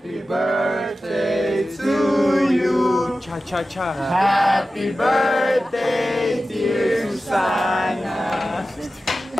Happy birthday to you. Cha cha cha. Happy birthday, dear Susana.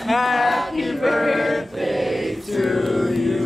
Happy birthday to you.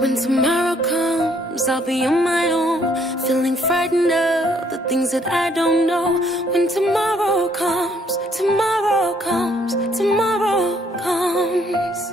When tomorrow comes I'll be on my own, feeling frightened of the things that I don't know. When tomorrow comes, tomorrow comes, tomorrow comes.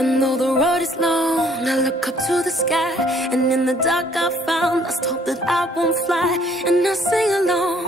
And though the road is long, I look up to the sky. And in the dark, I found I hope that I won't fly. And I sing along,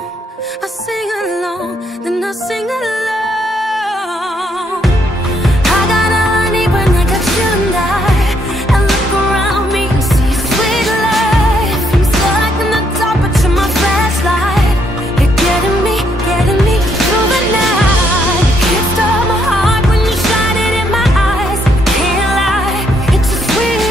I sing along, then I sing along.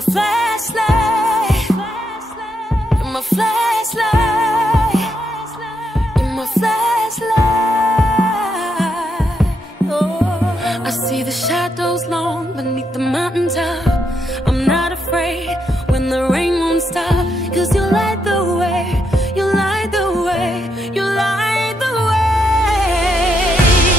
In my flashlight. in my flashlight. in my flashlight. Oh. I see the shadows long beneath the mountain top. I'm not afraid when the rain.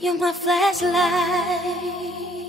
You're my flashlight.